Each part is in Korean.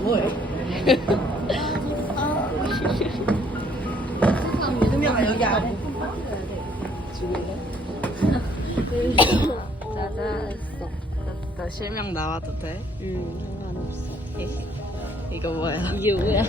뭐해? 유명아 여기 아래. 짜자했어. 나 실명 나와도 돼? 응, 상관없어. 이거 뭐야? 이게 뭐야?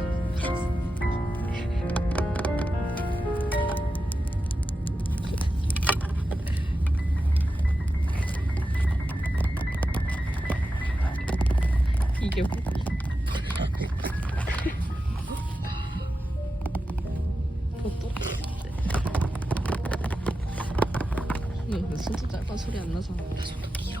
응, 진짜 짧은 소리 안 나서. 야, 손도 길어.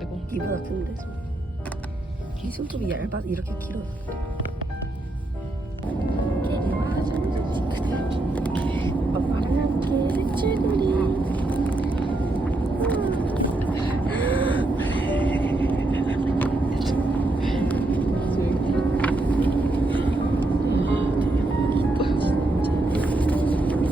이거 이보다 큰데 손. 이 손톱이 얇아 이렇게 길어.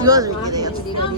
지워줄게, 내가.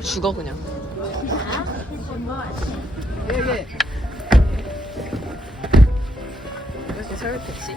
죽어, 그냥. 왜 이렇게 설득지?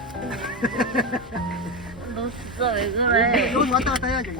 너 진짜 왜 그래? 여기 왔다 갔다 해야죠.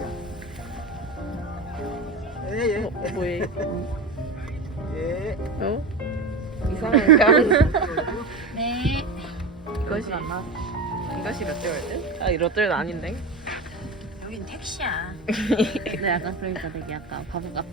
예, 예. 어, 뭐해? 예. 어? 이상한 강. 네. 이것이 이것이 롯데월드? 아, 이 롯데월드 아닌데? 여긴 택시야. 네, 아까 그러니까 되게 약간 바보 같아.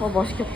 아, 맛있겠다.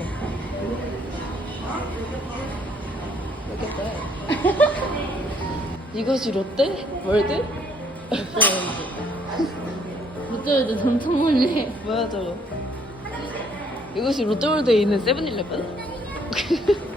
이것이 롯데? 월드? 롯데월드 전통문리. 뭐야 저거? 이것이 롯데월드에 있는 세븐일레븐?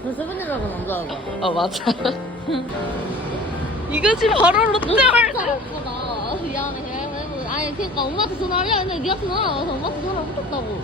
너 세븐일레븐 안 좋아하고. 아 맞아. 이것이 바로 롯데월드. 미안해. 아니 그러니까 엄마한테 전화하려 했는데 네가 전화 와서 엄마한테 전화 못했다고.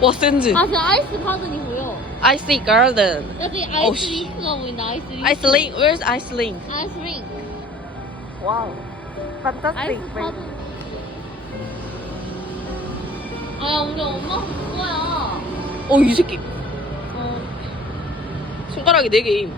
와 센즈. 아, 그 아이스 가든이고요. 아이스 가든. 여기 오, 아이스 씨. 링크가 보인다. 아이스 링크. 아이스 링. Where's 아이스 링? 아이스 링크. 와우. 아이스 가든. 아 우리 엄마 그거야. 어, 이 새끼. 어 손가락이 4개임.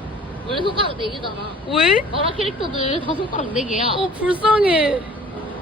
원래 손가락 네 개잖아. 왜? 마라 캐릭터들 다 손가락 네 개야. 어, 불쌍해.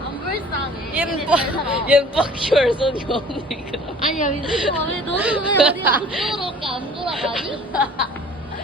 안 불쌍해. 얘는 잘 살아. 얘는 빠키할 손이 없네, 그럼. 아니야 민수야 왜 너는 왜 어디가 그쪽으로밖에 안 돌아가니?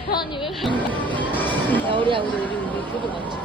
아니 왜? 야, 우리야, 우리, 우리, 우리 그거 맞추자.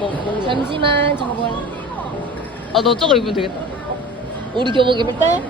뭐, 뭐, 잠시만 저거 뭐야? 아, 너 저거 입으면 되겠다. 우리 교복 입을 때,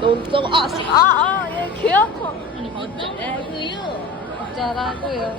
너 저거, 아, 씨, 아, 아, 아파. 아니 어쩜? 에그유. 어쩌라고요.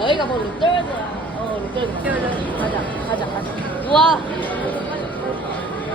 여기가 뭐 롯데월드야. 어, 롯데월드. 가자, 가자, 가자. 우와,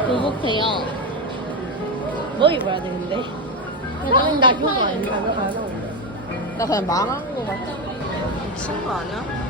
교복해요. 뭐 입어야 돼, 근데? 그냥 나 교복 아니야. 나 그냥 망한 거 같아. 미친 거 아니야?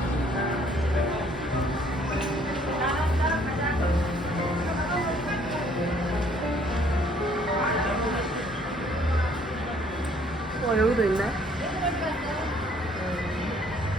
와 여기도 있네.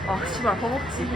아 씨발 허벅지.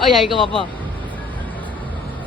아야 이거 봐봐.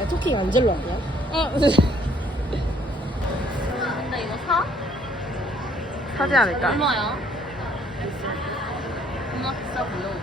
야 토킹 안젤로 아니야? 어. 근데 이거 사? 사지 않을까? 얼마야? 존나 비싸 보여.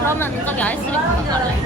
그러면 저기 아이스크림 갈래?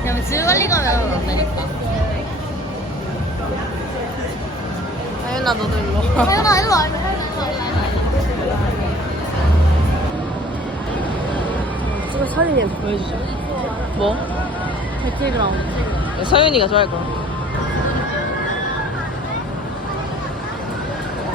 그냥 지우갈리 가면 안 되겠다. 하윤아 너도 일로 와. 하연아 일로 와. 찍어 사진에서 보여주자. 뭐? 배틀그라운드. 서윤이가 좋아할 거야.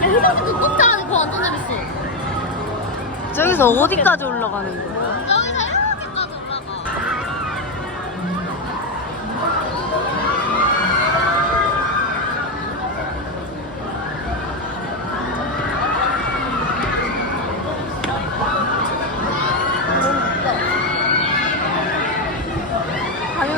야, 해적도 꼭 타야 그거 완전 재밌어. 저기서 어디까지 올라가는 거야 이렇게까지 올라가.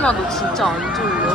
하윤아 너 진짜 안 졸려?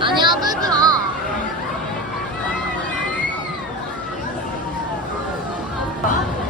아니야, 들들아.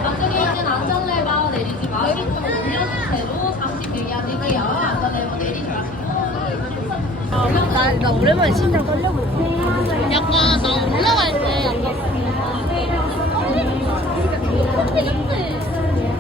앞쪽에 있는 안전레버 내리지 마시고 올려준 채로 잠시 대기하실게요. 안전레버 내리지 마시고. 나, 나 오랜만에 심장 떨려고 약간 나 올라갈 때 약간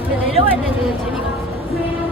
근데 내려갈 때는 재미가 없어.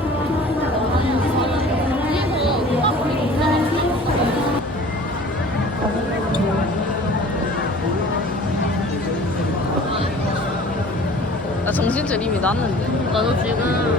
정신줄 이미 났는데. 나도 지금 힘들어.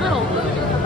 뼈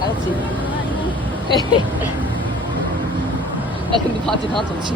성공했다, 그치? 야, 근데 바지 다 젖지.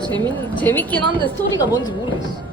재밌 재밌긴 한데 스토리가 뭔지 모르겠어.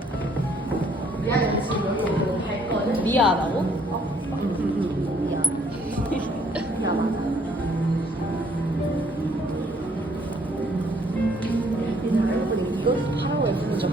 있어.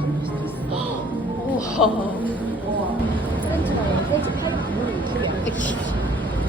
우와. 프렌치랑 프렌치 팔 구분이 이틀이야.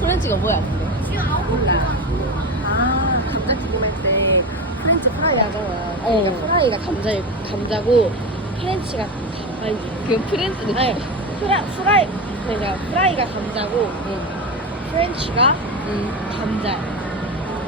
프렌치가 뭐야, 근데? 아, 감자튀김 할때 프렌치 프라이 하잖아. 어. 그러니까 프라이가 감자 감자고 프렌치가 아니 그 프렌치는 아니 프라 프라이 그러니까 프라이가 감자고 프렌치가 응. 감자.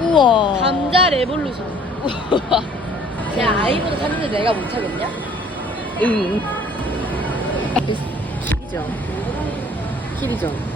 우와. 감자 레볼루션. 우와. 야 아이보다 샀는데 내가 못 차겠냐? 응. 킬이죠. 킬이죠.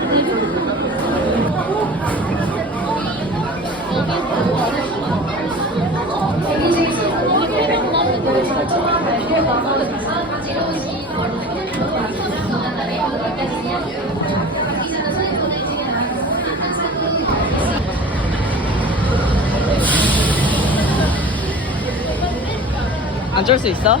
수 있어?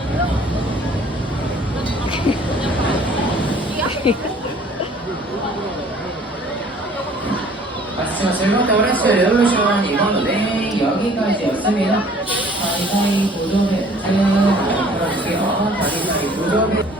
자, 즐겁게 오랬어요. 레볼루션 이번 노래 여기까지였습니다. 다리사이 고조배트 들어주세요. 다리사이 고조배트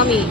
어, 3위.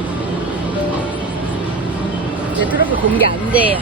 이제 트로피 공개 안 돼요.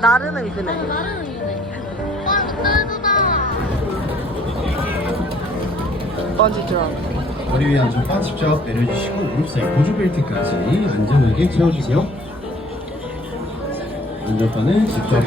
나, 나르는 그네. 나르는 이네 와 번지 드럼. 머리 위에 안쪽과 직접 내려주시고 무릎 사이 보조 벨트까지 안전하게 채워주세요. 안전바는 직접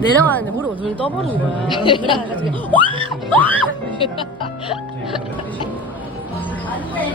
내려가는데 모르고 눈이 떠버린 거야. 그래가지고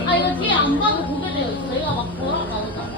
아 이거 뒤에 안 봐도 보게 있어 얘가 막 뭐라 나오잖아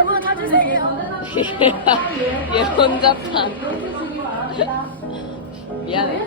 한번 타주세요. 얘 혼자 타. 미안해.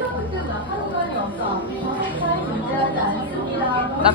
나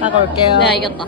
다가올게요. 내가 이겼다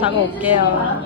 다가올게요.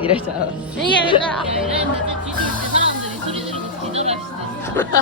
이럴 줄 알았어. 이게 이거야 이랬는데 뒤질 때 사람들이 소리 지르면서 기도를 할 수도 있어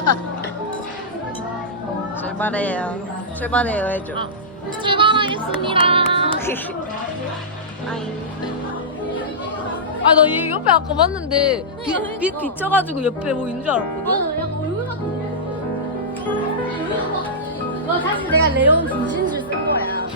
출발해요. 출발해요 해줘. 출발하겠습니다 아, 나 얘 옆에 아까 봤는데 빛, 빛 비쳐가지고 옆에 뭐 있는 줄 알았거든. 맞아 약간 얼굴 같은데 얼굴 같았지 어, 사실 내가 레온 분신술 쓴 거야.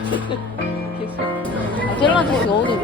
아, 저기 어디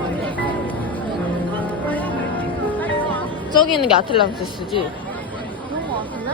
저기 있는 게 아틀란티스지? 그런 거 같은데?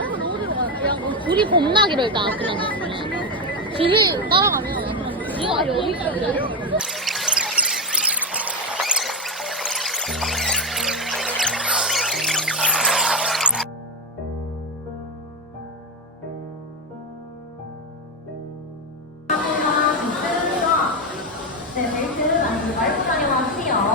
야 둘이 겁나기로 일단 아틀란티스는 둘이 따라가면 아틀란티스 이거 아직 어디까지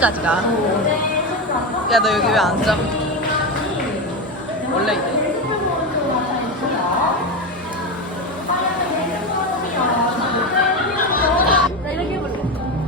어디까지 가? 야, 너 여기 왜 앉아? 원래.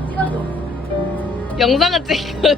찍어줘. 영상을 찍고.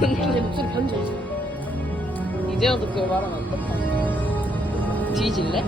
내 목소리 변조했어. 이제라도 그걸 말하면 어떡하냐. 뒤질래?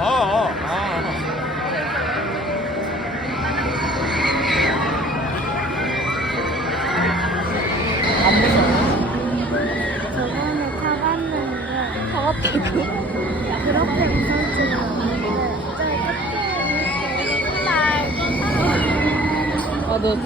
아, 아,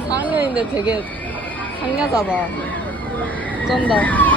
4학년인데 되게 상여자다. 쩐다.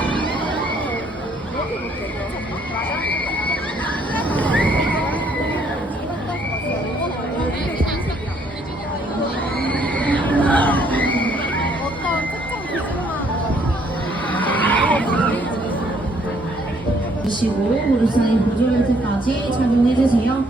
시고 무릎사이 보조 벨트까지 착용해주세요.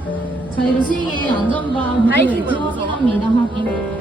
저희가 시행에 안전바 보조 벨트 확인합니다. 확인.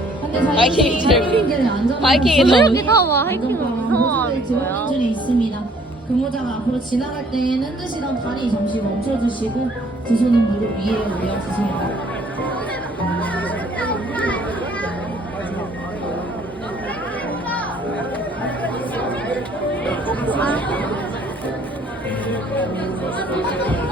바이킹이 제일 바이킹들의 안전바 바이킹이 너무 무서워. 하이킹을 안전바 무서워하는 보조 벨트 확인 중에 있습니다. 근무자가 앞으로 지나갈 때에는 흔드시던 다리 잠시 멈춰주시고 두 손은 무릎 위에 올려주세요.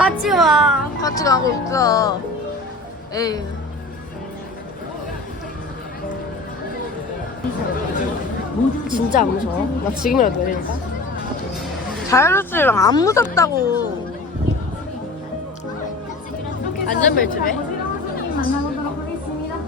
같이 와. 같이 가고 있어. 에이. 진짜 안 무서워? 나 지금이라도 내릴까? 자율주행 안 무섭다고. 안전벨트래? 만나보도록 하겠습니다.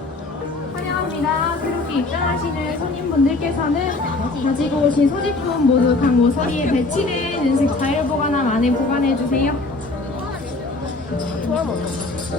환영합니다. 새롭게 입장하시는 손님분들께서는 가지고 오신 소지품 모두 각 모서리에 배치된 은색 자율 보관함 안에 보관해 주세요.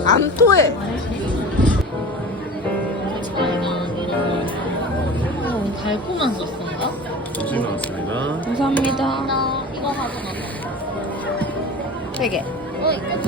안 토해. 어, 달콤한 소스인가? 음식 나왔습니다. 감사합니다. 나 이거. 세 개. 어, 이거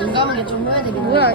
좀. 해야 되겠네. 뭐야?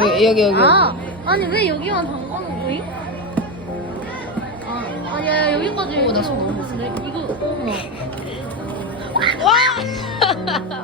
여기, 여기, 여기. 아, 아니 왜 여기만 담가놓은 거임? 아, 아니 야, 여기까지. 오, 나손 너무 못 이거, 어머.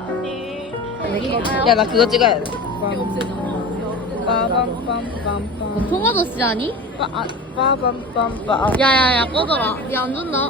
야, 나 그거 찍어야 돼. 빠밤빰빰빰. 통아저씨 아니? 빠, 아, 빠밤빰빰. 야야야 꺼져라. 야 안 준다.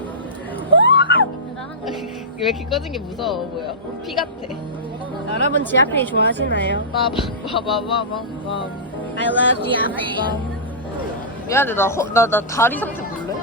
왜 이렇게 꺼진 게 무서워 보여? 피 같아. 여러분 지아페이 좋아하시나요? 빠밤빠밤빰빰. I love 지아페이. 미안해, 나, 허, 나, 나 다리 상태 볼래?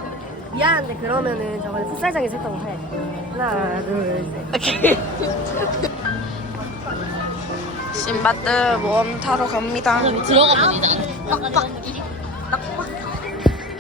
미안한데 그러면은 저번에 풋살장에서 했던 거 해. 하나, 둘, 셋. 신바트 모험 타러 갑니다. 그럼 들어가 보자. 빡빡.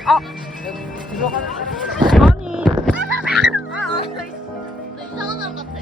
아! 들어가. 아니. 너 이상한 사람 같아.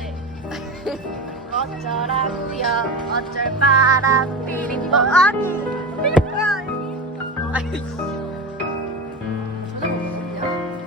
어쩌라고요 어쩔 바람 비리뽀 아니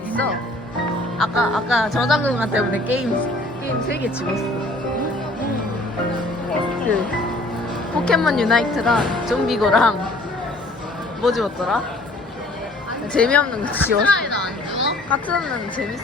있어 아까 아까 저장금가 때문에 게임 게임 3개 집었어 그 포켓몬 유나이트랑 좀비고랑 뭐 집었더라? 재미없는 거 지웠어 사이도 안 줘? 카트는 재밌어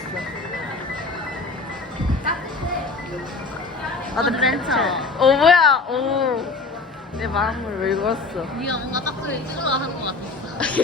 어드벤처. 오 뭐야 오 내 마음을 왜 읽었어 네가 뭔가 딱소리 찍으려 하는 것 같았어.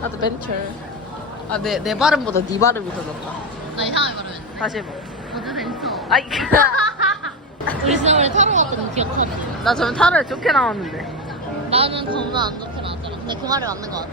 아드벤처 아 내 내 발음보다 네 발음이 더 낫다 나 이상하게 말하면 다시 해봐 어드벤처. 아이 우리 지난번에 타러 갔던 거 기억하지? 나 저번 타로에 좋게 나왔는데 나는 겁나 안 좋게 나왔잖아. 근데 그 말이 맞는 것 같아.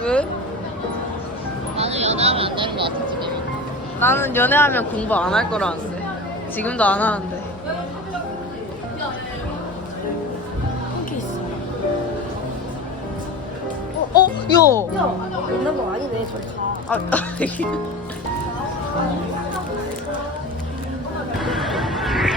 왜? 나는 연애하면 안 되는 것 같아, 지금은. 나는 연애하면 공부 안 할 거라는데 지금도 안 하는데 어? 어? 야! 있는 거 아니네. 저 다.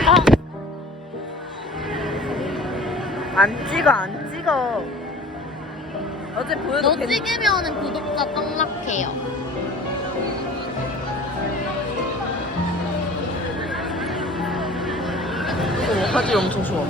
아, 안 찍어 안 찍어 어제 보여도 너 괜- 찍으면 구독자 떡락해요. 어, 화질 엄청 좋아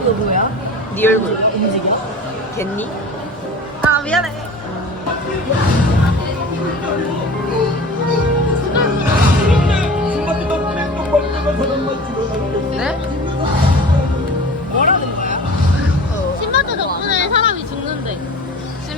이거 뭐야? 네 얼굴 움직여? 됐니? 아 미안해.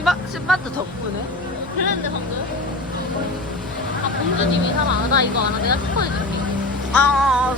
신바 신바트 덕분에? 그랬는데 방금. 아 공주님 이 사람 안나 이거 알아. 내가 스포해줄게. 아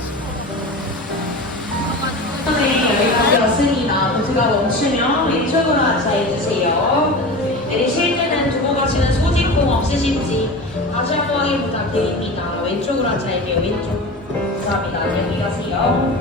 네, 여기까지 왔습니다. 모두가 멈추면 왼쪽으로 앉아있으세요. 내리실 때는 두고 가시는 소지품 없으신지 다시 한 번 확인 부탁드립니다. 왼쪽으로 앉아있게요. 왼쪽. 감사합니다. 안녕히 가세요.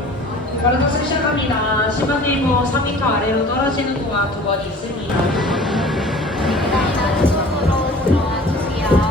바로 탑승 시작합니다. 신발 네이버 3m 아래로 떨어지는 동안 두 번 있습니다.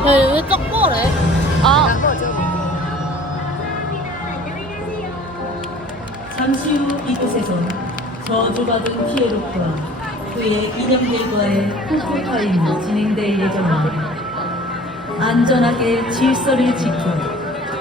야왜 쩍벌해? 아 잠시 후 이곳에서 저주받은 피에로크와 그의 인형들과의 포토타임이 진행될 예정입니다. 안전하게 질서를 지켜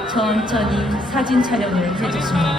천천히 사진 촬영을 해주십니다.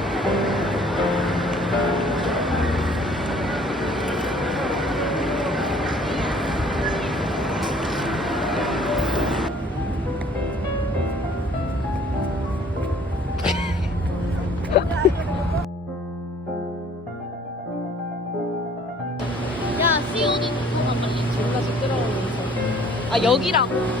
여기랑 아,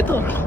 어, 아